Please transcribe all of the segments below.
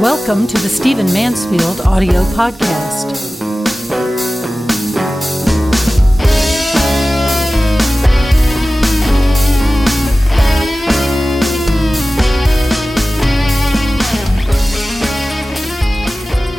Welcome to the Stephen Mansfield audio podcast.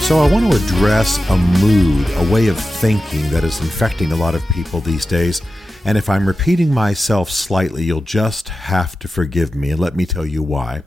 So, I want to address a mood, a way of thinking that is infecting a lot of people these days. And if I'm repeating myself slightly, you'll just have to forgive me and let me tell you why.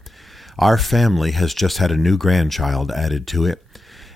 Our family has just had a new grandchild added to it.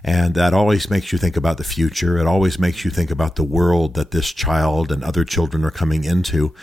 And that always makes you think about the future. It always makes you think about the world that this child and other children are coming into.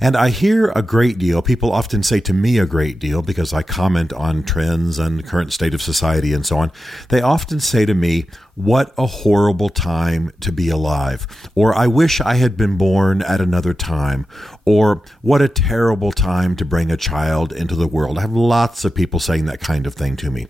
And I hear a great deal. People often say to me a great deal because I comment on trends and current state of society and so on. They often say to me, What a horrible time to be alive. Or I wish I had been born at another time. Or what a terrible time to bring a child into the world. I have lots of people saying that kind of thing to me.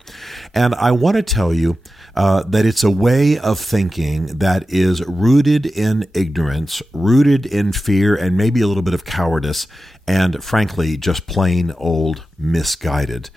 And I want to tell you uh, that it's a way of thinking that is rooted in ignorance, rooted in fear, and maybe a little bit of cowardice, and frankly, just plain old misguided.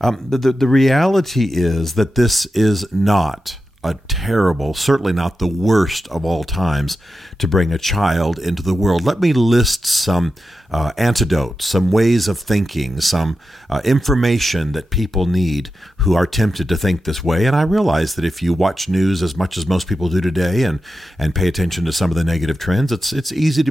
Um, the, the reality is that this is not a terrible, certainly not the worst of all times, to bring a child into the world. Let me list some uh, antidotes, some ways of thinking, some uh, information that people need who are tempted to think this way. And I realize that if you watch news as much as most people do today and, and pay attention to some of the negative trends, it's, it's easy to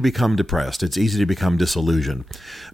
become depressed. It's easy to become disillusioned.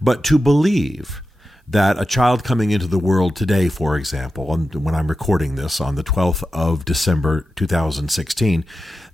But to believe that a child coming into the world today, for example, and when I'm recording this on the 12th of December 2016,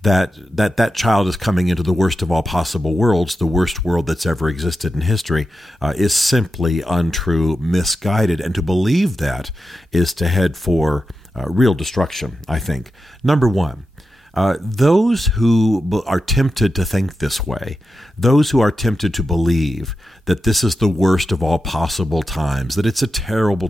that that that child is coming into the worst of all possible worlds, the worst world that's ever existed in history, uh, is simply untrue, misguided, and to believe that is to head for uh, real destruction. I think number one. Uh, those who are tempted to think this way, those who are tempted to believe that this is the worst of all possible times, that it's a terrible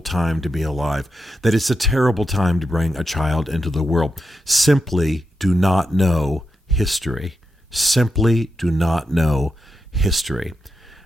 time to be alive, that it's a terrible time to bring a child into the world, simply do not know history. Simply do not know history.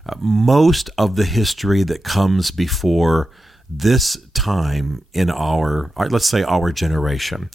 Uh, most of the history that comes before this time in our, let's say, our generation,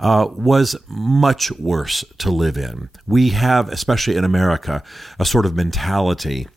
uh, was much worse to live in. We have, especially in America, a sort of mentality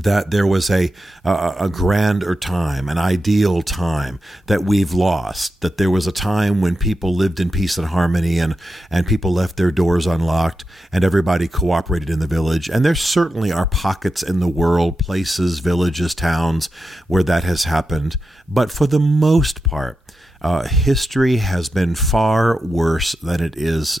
that there was a, a, a grander time, an ideal time that we've lost. That there was a time when people lived in peace and harmony, and and people left their doors unlocked, and everybody cooperated in the village. And there certainly are pockets in the world, places, villages, towns where that has happened. But for the most part, uh, history has been far worse than it is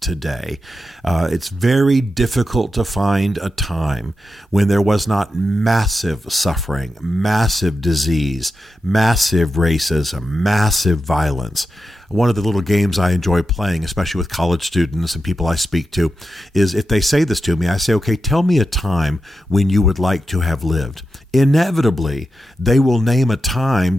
today. Uh, it's very difficult to find a time when there was not massive suffering, massive disease, massive racism, massive violence one of the little games I enjoy playing, especially with college students and people I speak to, is if they say this to me, I say, okay, tell me a time when you would like to have lived. Inevitably, they will name a time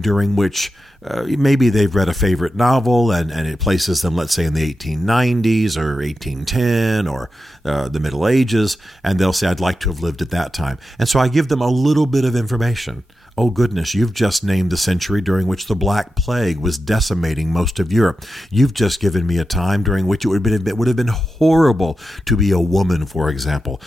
during which uh, maybe they've read a favorite novel and, and it places them, let's say, in the 1890s or 1810 or uh, the Middle Ages, and they'll say, I'd like to have lived at that time. And so I give them a little bit of information. Oh, goodness, you've just named the century during which the Black Plague was decimating most of Europe. You've just given me a time during which it would have been, would have been horrible to be a woman, for example,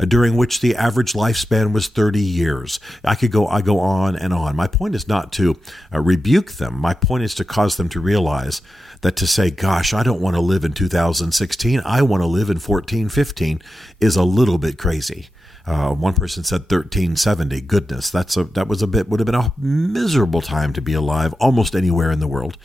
uh, during which the average lifespan was 30 years. I could go, I go on and on. My point is not to uh, rebuke them. My point is to cause them to realize that to say, gosh, I don't want to live in 2016, I want to live in 1415 is a little bit crazy. Uh, one person said 1370. Goodness, that's a that was a bit would have been a miserable time to be alive almost anywhere in the world.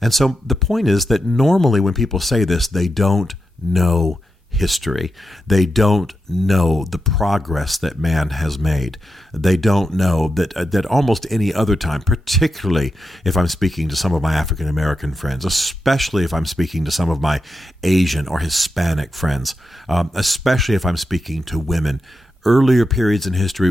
And so the point is that normally when people say this, they don't know history. They don't know the progress that man has made. They don't know that uh, that almost any other time, particularly if I'm speaking to some of my African American friends, especially if I'm speaking to some of my Asian or Hispanic friends, um, especially if I'm speaking to women, earlier periods in history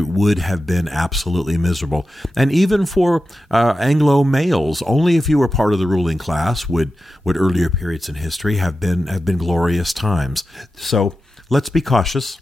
would have been absolutely miserable. And even for uh, Anglo males, only if you were part of the ruling class would would earlier periods in history have been have been glorious times. So let's be cautious.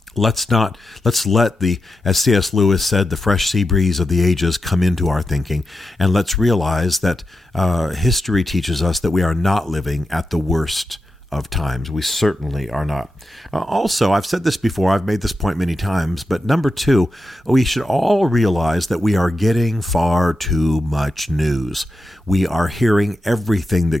Let's not let's let the as C.S. Lewis said, the fresh sea breeze of the ages come into our thinking, and let's realize that uh, history teaches us that we are not living at the worst of times. We certainly are not. Uh, also, I've said this before, I've made this point many times, but number two, we should all realize that we are getting far too much news. We are hearing everything that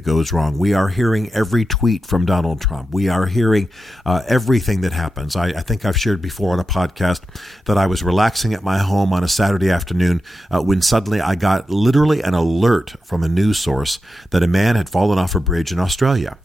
goes wrong. We are hearing every tweet from Donald Trump. We are hearing uh, everything that happens. I, I, think I've shared before on a podcast that I was relaxing at my home on a Saturday afternoon uh, when suddenly I got literally an alert from a news source that a man had fallen off a bridge in Australia.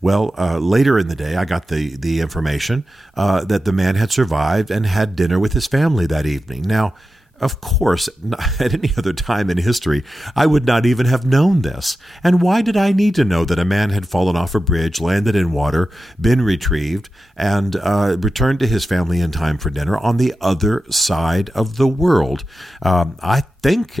Well, uh, later in the day, I got the the information uh, that the man had survived and had dinner with his family that evening. Now, of course, at any other time in history, I would not even have known this. And why did I need to know that a man had fallen off a bridge, landed in water, been retrieved, and uh, returned to his family in time for dinner on the other side of the world? Um, I think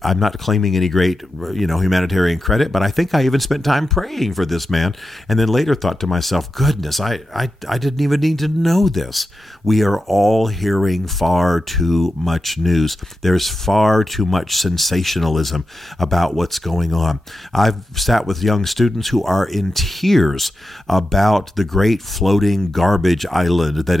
I'm not claiming any great, you know, humanitarian credit, but I think I even spent time praying for this man, and then later thought to myself, "Goodness, I, I, I didn't even need to know this." We are all hearing far too much news. There's far too much sensationalism about what's going on. I've sat with young students who are in tears about the great floating garbage island that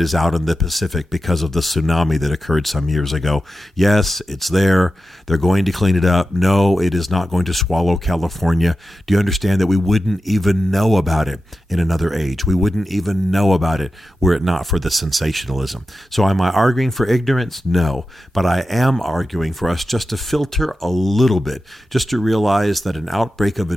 is out in the Pacific because of the tsunami that occurred some years ago. Yes, it's there. They're going to clean it up. No, it is not going to swallow California. Do you understand that we wouldn't even know about it in another age? We wouldn't even know about it were it not for the sensationalism. So am I arguing for ignorance? No. But I am arguing for us just to filter a little bit, just to realize that an outbreak of a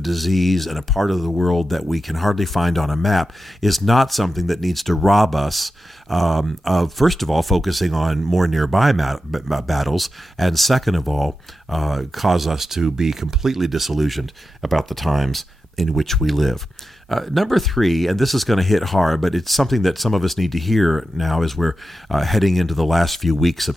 disease in a part of the world that we can hardly find on a map is not something that needs to rob us um, of, first of all, focusing on more nearby mat- battles, and second of all, uh, cause us to be completely disillusioned about the times in which we live. Uh, number three, and this is going to hit hard, but it's something that some of us need to hear now as we're uh, heading into the last few weeks of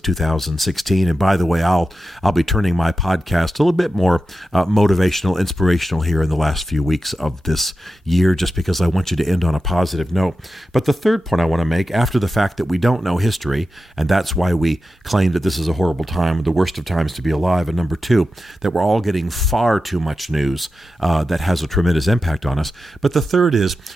2016. And by the way, I'll I'll be turning my podcast a little bit more uh, motivational, inspirational here in the last few weeks of this year, just because I want you to end on a positive note. But the third point I want to make, after the fact that we don't know history, and that's why we claim that this is a horrible time, the worst of times to be alive, and number two, that we're all getting far too much news uh, that has a tremendous impact on us. But the third is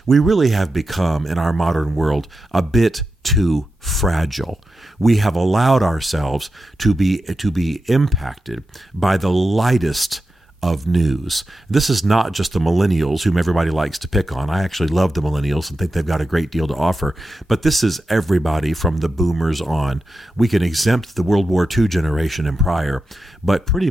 we really have become, in our modern world, a bit too fragile. We have allowed ourselves to be to be impacted by the lightest of news. This is not just the millennials, whom everybody likes to pick on. I actually love the millennials and think they've got a great deal to offer. But this is everybody from the boomers on. We can exempt the World War II generation and prior, but pretty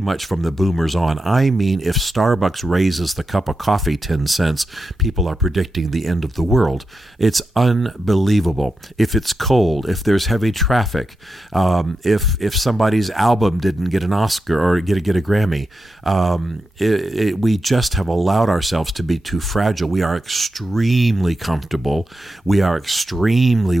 much from the boomers on. I mean, if Starbucks raises the cup of coffee 10 cents, people are predicting the end of the world. It's unbelievable. If it's cold, if there's heavy traffic, um, if, if somebody's album didn't get an Oscar or get a, get a Grammy, um, it, it, we just have allowed ourselves to be too fragile. We are extremely comfortable. We are extremely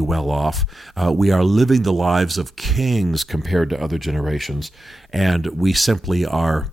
well off. Uh, we are living the lives of kings compared to other generations. And we simply are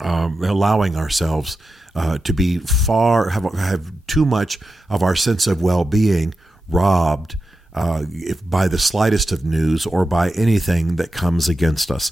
um, allowing ourselves uh, to be far, have, have too much of our sense of well being robbed. Uh, if by the slightest of news or by anything that comes against us.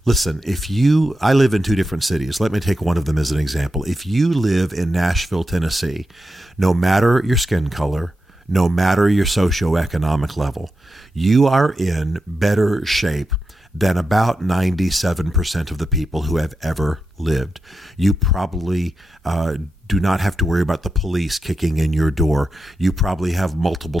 Listen, if you, I live in two different cities. Let me take one of them as an example. If you live in Nashville, Tennessee, no matter your skin color, no matter your socioeconomic level, you are in better shape than about 97% of the people who have ever lived. You probably uh, do not have to worry about the police kicking in your door. You probably have multiple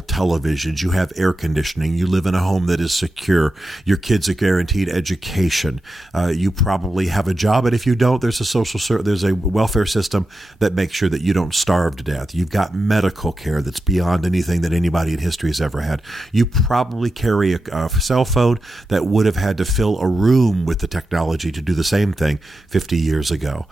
televisions. You have air conditioning. You live in a home that is secure. Your kids are guaranteed education. Uh, you probably have a job, and if you don't, there's a social there's a welfare system that makes sure that you don't starve to death. You've got medical care that's beyond anything that anybody in history has ever had. You probably carry a, a cell phone that would have had to fill a room with the technology to do the same thing 50 years ago.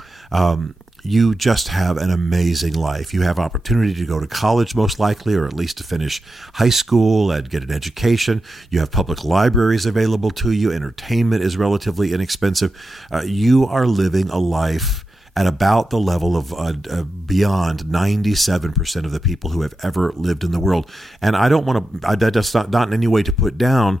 Um, you just have an amazing life. You have opportunity to go to college, most likely, or at least to finish high school and get an education. You have public libraries available to you. Entertainment is relatively inexpensive. Uh, you are living a life at about the level of uh, uh, beyond 97% of the people who have ever lived in the world. And I don't want to, that's not, not in any way to put down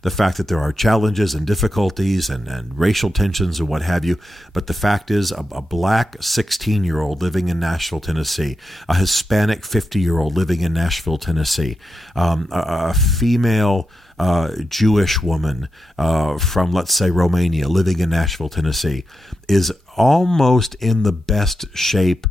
the fact that there are challenges and difficulties and, and racial tensions and what have you. But the fact is, a, a black 16 year old living in Nashville, Tennessee, a Hispanic 50 year old living in Nashville, Tennessee, um, a, a female uh, Jewish woman uh, from, let's say, Romania living in Nashville, Tennessee, is almost in the best shape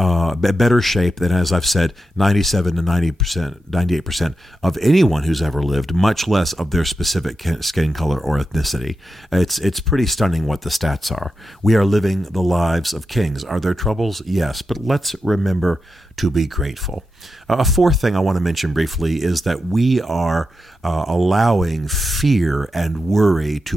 uh, better shape than, as I've said, 97 to 90%, 98% of anyone who's ever lived, much less of their specific skin color or ethnicity. It's, it's pretty stunning what the stats are. We are living the lives of kings. Are there troubles? Yes, but let's remember to be grateful. Uh, a fourth thing I want to mention briefly is that we are uh, allowing fear and worry to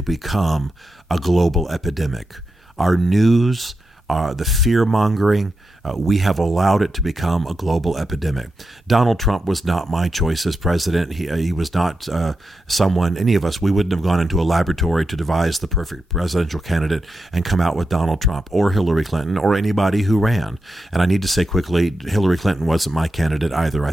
become a global epidemic. Our news, uh, the fear mongering, uh, we have allowed it to become a global epidemic. Donald Trump was not my choice as president. He, uh, he was not uh, someone, any of us, we wouldn't have gone into a laboratory to devise the perfect presidential candidate and come out with Donald Trump or Hillary Clinton or anybody who ran. And I need to say quickly Hillary Clinton wasn't my candidate either. I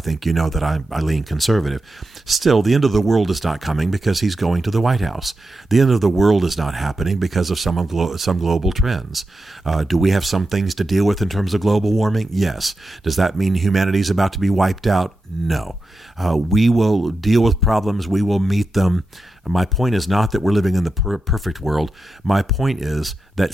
think you know that I, I lean conservative. Still, the end of the world is not coming because he's going to the White House. The end of the world is not happening because of some, some global trends. Uh, do we have some things to deal with in terms of global global warming? Yes. Does that mean humanity is about to be wiped out? No. Uh, we will deal with problems, we will meet them. My point is not that we're living in the per- perfect world. My point is that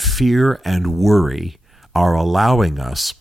fear and worry are allowing us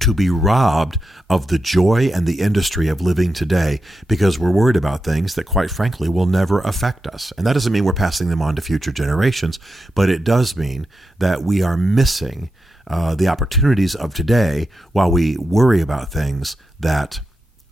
to be robbed of the joy and the industry of living today because we're worried about things that, quite frankly, will never affect us. And that doesn't mean we're passing them on to future generations, but it does mean that we are missing uh, the opportunities of today while we worry about things that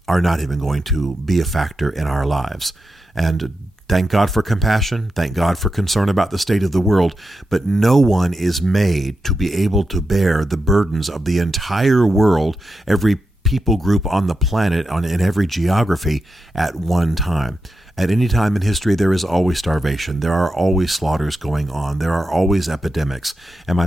are not even going to be a factor in our lives. And thank God for compassion. Thank God for concern about the state of the world. But no one is made to be able to bear the burdens of the entire world, every people group on the planet, on, in every geography at one time. At any time in history, there is always starvation. There are always slaughters going on. There are always epidemics. Am I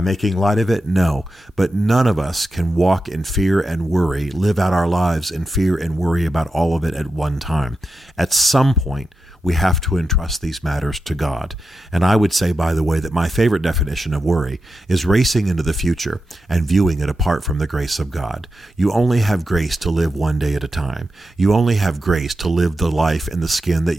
making light of it? No. But none of us can walk in fear and worry, live out our lives in fear and worry about all of it at one time. At some point, we have to entrust these matters to God. And I would say, by the way, that my favorite definition of worry is racing into the future and viewing it apart from the grace of God. You only have grace to live one day at a time. You only have grace to live the life in the skin that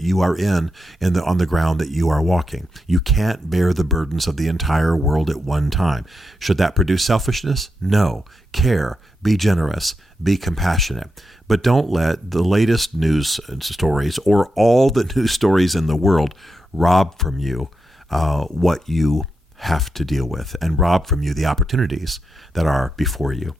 you are in, in the, on the ground that you are walking. You can't bear the burdens of the entire world at one time. Should that produce selfishness? No. Care, be generous, be compassionate. But don't let the latest news stories or all the news stories in the world rob from you uh, what you have to deal with and rob from you the opportunities that are before you.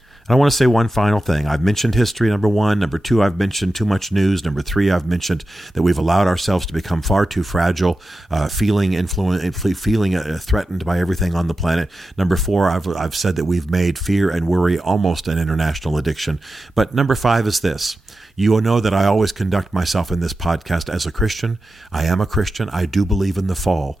And I want to say one final thing. I've mentioned history, number one. Number two, I've mentioned too much news. Number three, I've mentioned that we've allowed ourselves to become far too fragile, uh, feeling influenced, feeling uh, threatened by everything on the planet. Number four, I've, I've said that we've made fear and worry almost an international addiction. But number five is this. You will know that I always conduct myself in this podcast as a Christian. I am a Christian. I do believe in the fall.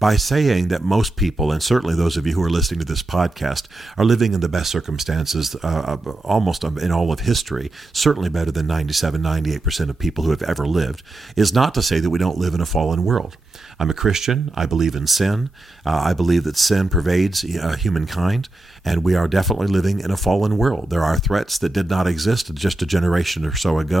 By saying that most people, and certainly those of you who are listening to this podcast, are living in the best circumstances uh, almost in all of history, certainly better than 97, 98% of people who have ever lived, is not to say that we don't live in a fallen world. I'm a Christian. I believe in sin. Uh, I believe that sin pervades uh, humankind, and we are definitely living in a fallen world. There are threats that did not exist just a generation or so ago.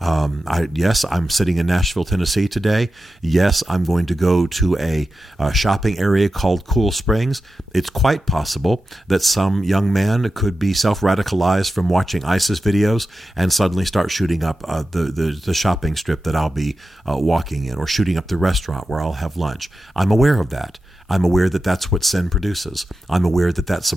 Um, I, yes, I'm sitting in Nashville, Tennessee today. Yes, I'm going to go to a, a shopping area called Cool Springs. It's quite possible that some young man could be self radicalized from watching ISIS videos and suddenly start shooting up uh, the, the, the shopping strip that I'll be uh, walking in, or shooting up the restaurant where I'll have lunch. I'm aware of that. I'm aware that that's what sin produces. I'm aware that that's a,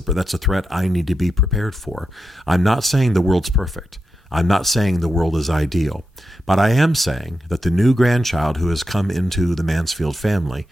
that's a threat I need to be prepared for. I'm not saying the world's perfect. I'm not saying the world is ideal, but I am saying that the new grandchild who has come into the Mansfield family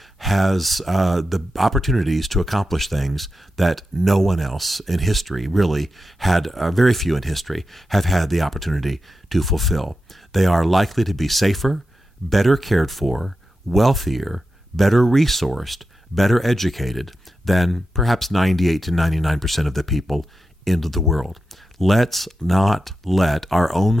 has uh, the opportunities to accomplish things that no one else in history really had, uh, very few in history, have had the opportunity to fulfill. They are likely to be safer, better cared for, wealthier, better resourced, better educated, than perhaps 98 to 99% of the people in the world. Let's not let our own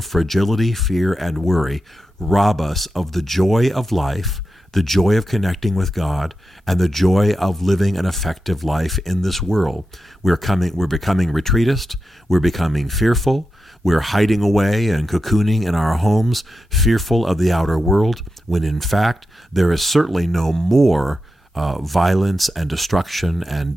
fragility, fear, and worry rob us of the joy of life, the joy of connecting with God, and the joy of living an effective life in this world. We're coming we're becoming retreatist, we're becoming fearful, we're hiding away and cocooning in our homes, fearful of the outer world, when in fact there is certainly no more uh, violence and destruction and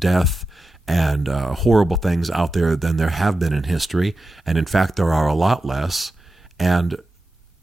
death and uh, horrible things out there than there have been in history. And in fact, there are a lot less. And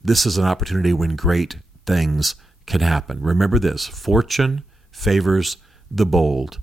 this is an opportunity when great things can happen. Remember this fortune favors the bold.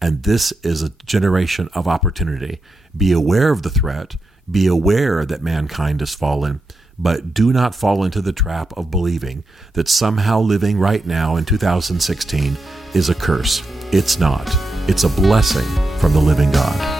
And this is a generation of opportunity. Be aware of the threat, be aware that mankind has fallen, but do not fall into the trap of believing that somehow living right now in 2016 is a curse. It's not, it's a blessing from the living God.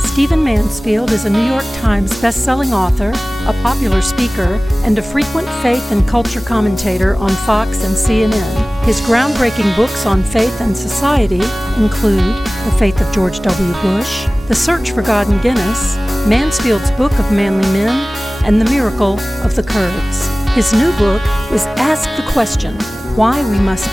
Stephen Mansfield is a New York Times best-selling author, a popular speaker, and a frequent faith and culture commentator on Fox and CNN. His groundbreaking books on faith and society include The Faith of George W. Bush, The Search for God and Guinness, Mansfield's Book of Manly Men, and The Miracle of the Kurds. His new book is Ask the Question Why We Must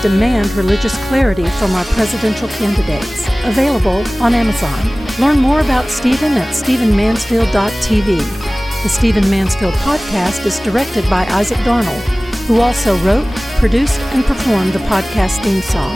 Demand Religious Clarity from Our Presidential Candidates, available on Amazon. Learn more about Stephen at StephenMansfield.tv. The Stephen Mansfield podcast is directed by Isaac Darnold, who also wrote, produced, and performed the podcast theme song.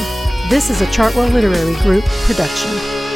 This is a Chartwell Literary Group production.